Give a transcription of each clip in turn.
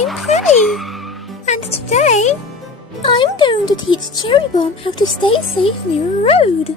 I'm Penny, and today I'm going to teach Cherry Bomb how to stay safe near a road.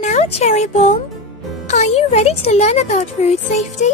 Now, Cherry Bomb, are you ready to learn about road safety?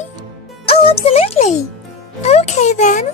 Oh, absolutely. Okay then,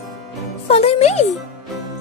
follow me.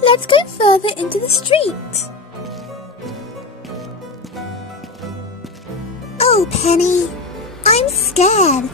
Let's go further into the street. Oh, Penny, I'm scared.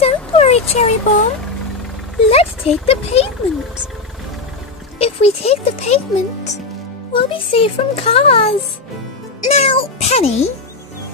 Don't worry, Cherry Bomb. Let's take the pavement. If we take the pavement, we'll be safe from cars. Now, Penny,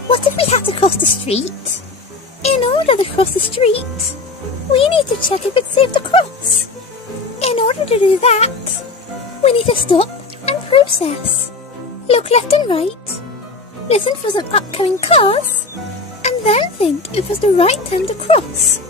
what if we have to cross the street? In order to cross the street, we need to check if it's safe to cross. In order to do that, we need to stop and process. Look left and right, listen for some upcoming cars, and then think if it's the right time to cross.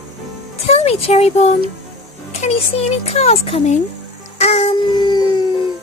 Tell me, Cherry Bomb, can you see any cars coming? Um.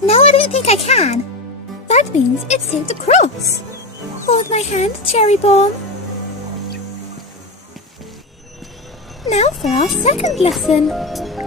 No, I don't think I can. That means it's safe to cross. Hold my hand, Cherry Bomb. Now for our second lesson.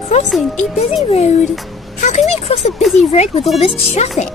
Crossing a busy road. How can we cross a busy road with all this traffic?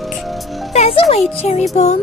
There's a way, Cherry Bomb.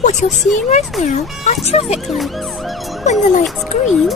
What you're seeing right now are traffic lights. When the light's green,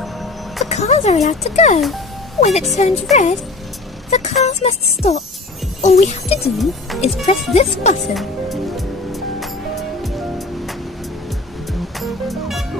the cars are allowed to go. When it turns red, the cars must stop. All we have to do is press this button.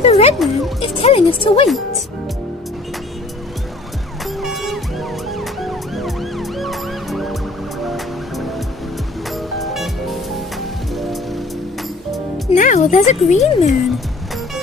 The red man is telling us to wait. Now there's a green man.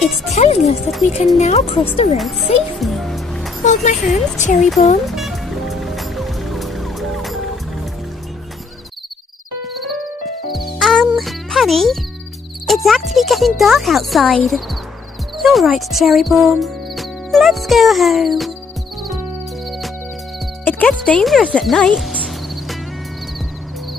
It's telling us that we can now cross the road safely. Hold my hand, Cherry Bomb. Um, Penny, it's actually getting dark outside. You're right, Cherry Bomb. Let's go home. It gets dangerous at night.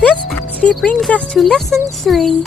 This actually brings us to lesson three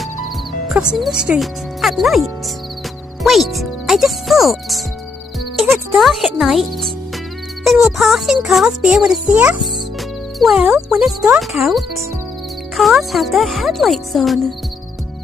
crossing the street at night. Wait, I just thought. If it's dark at night, then will passing cars be able to see us? Well, when it's dark out, cars have their headlights on.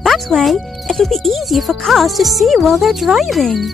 That way, it'll be easier for cars to see while they're driving.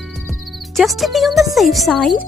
Just to be on the safe side,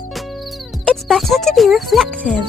it's better to be reflective.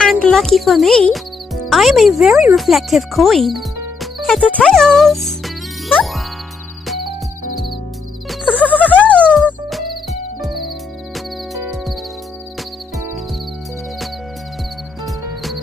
And lucky for me, I'm a very reflective coin. Heads or tails?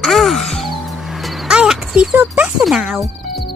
Ah, I actually feel better now.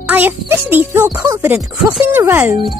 I officially feel confident crossing the road.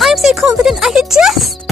I'm so confident I could just...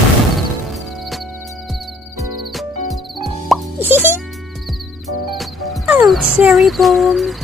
oh, Cherry Bomb.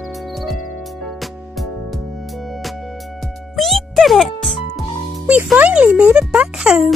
We did it! We finally made it back home.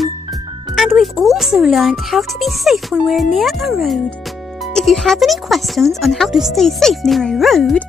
And we've also learned how to be safe when we're near a road. If you have any questions on how to stay safe near a road,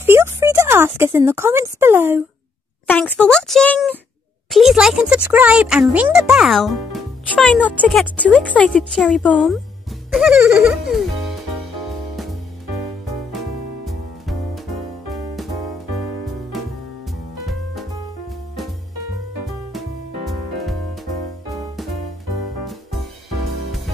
feel free to ask us in the comments below. Thanks for watching! Please like and subscribe and ring the bell. Try not to get too excited, Cherry Bomb.